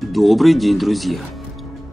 Добрый день, друзья!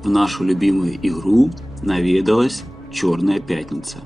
В нашу любимую игру наведалась Черная Пятница.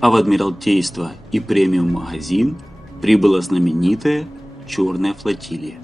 А в Адмиралтейство и премиум магазин прибыла знаменитая Черная Флотилия.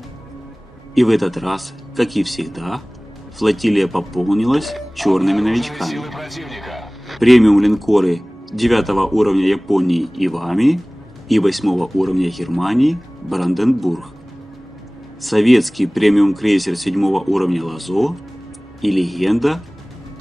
И в этот раз, как и всегда, флотилия пополнилась черными новичками. Премиум линкоры 9 уровня Японии Ивами и 8 уровня Германии Бранденбург. Советский премиум крейсер 7 уровня Лазо и легенда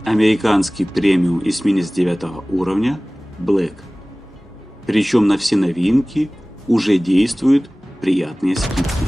американский премиум эсминец 9 уровня Black. Причем на все новинки уже действуют приятные скидки.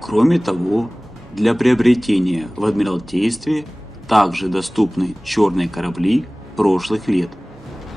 Кроме того, для приобретения в Адмиралтействе также доступны черные корабли прошлых лет,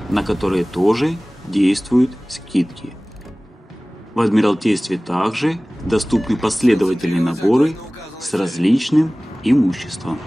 на которые тоже действуют скидки. В Адмиралтействе также доступны последовательные наборы с различным имуществом,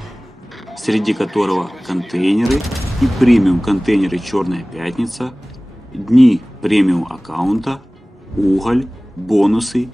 среди которого контейнеры и премиум контейнеры «Черная пятница», дни премиум аккаунта, уголь, бонусы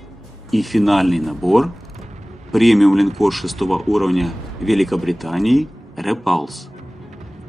и финальный набор премиум линкор 6 уровня Великобритании Repulse.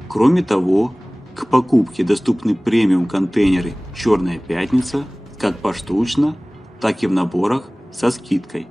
Кроме того, к покупке доступны премиум контейнеры «Черная пятница» как поштучно, так и в наборах со скидкой.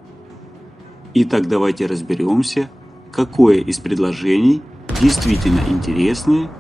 Итак, давайте разберемся, какое из предложений действительно интересное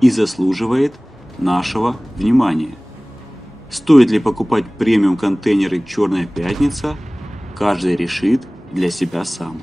и заслуживает нашего внимания. Стоит ли покупать премиум контейнеры «Черная пятница», каждый решит для себя сам.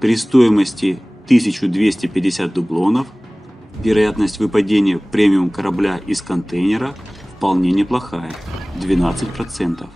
При стоимости 1250 дублонов – вероятность выпадения премиум корабля из контейнера вполне неплохая – 12%.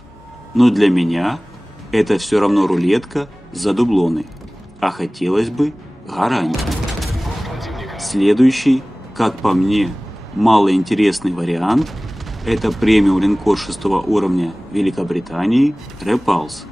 Но для меня это все равно рулетка за дублоны, а хотелось бы гарантии. Следующий, как по мне, малоинтересный вариант – это премиум линкор 6 уровня Великобритании Repulse,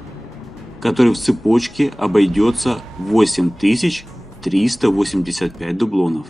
который в цепочке обойдется 8385 дублонов.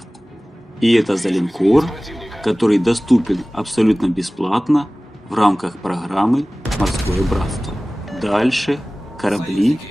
И это за линкор, который доступен абсолютно бесплатно в рамках программы «Морское братство». Дальше корабли,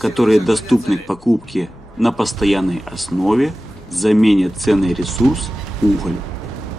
которые доступны к покупке на постоянной основе, заменят ценный ресурс уголь.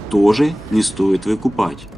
Тоже не стоит выкупать.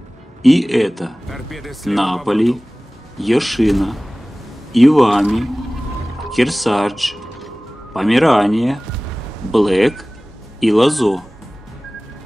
И это Наполи, Яшина, Ивами, Кирсардж, Померания, Блэк и Лазо.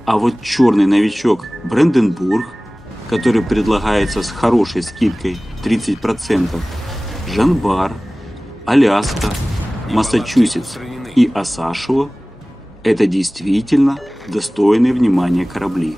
А вот черный новичок Бренденбург, который предлагается с хорошей скидкой 30%, Жанбар, Аляска, Массачусетс и Осашуа – это действительно достойные внимания корабли.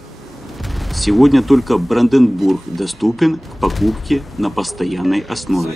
Сегодня только Бранденбург доступен к покупке на постоянной основе,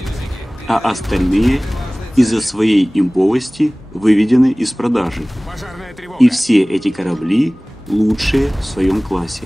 а остальные из-за своей имповости выведены из продажи. И все эти корабли лучшие в своем классе,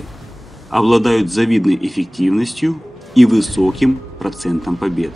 обладают завидной эффективностью и высоким процентом побед.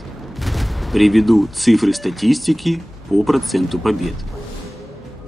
Приведу цифры статистики по проценту побед.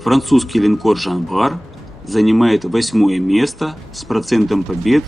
Французский линкор «Жанбар» занимает восьмое место с процентом побед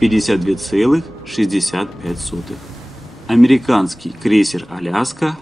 52,65. Американский крейсер «Аляска»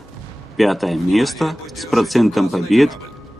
пятое место с процентом побед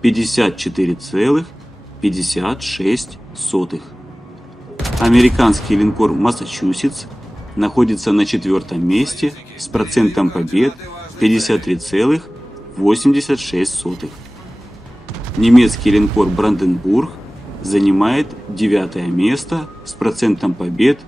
54,56 сотых. Американский линкор «Массачусетс» находится на четвертом месте с процентом побед 53,86. Немецкий линкор «Бранденбург» занимает девятое место с процентом побед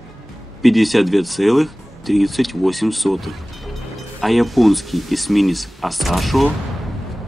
52,38. А японский эсминец «Асашо»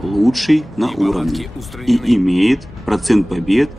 лучший на уровне и имеет процент побед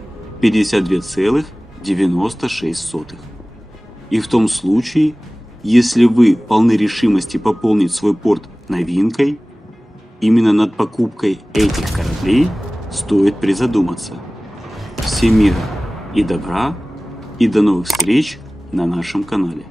52,96. И в том случае, если вы полны решимости пополнить свой порт новинкой, именно над покупкой этих кораблей стоит призадуматься. Всем мира и добра, и до новых встреч на нашем канале.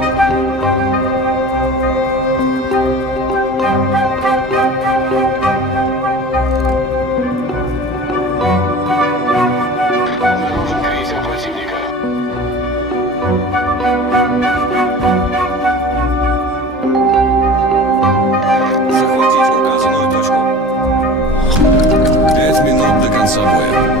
somewhere.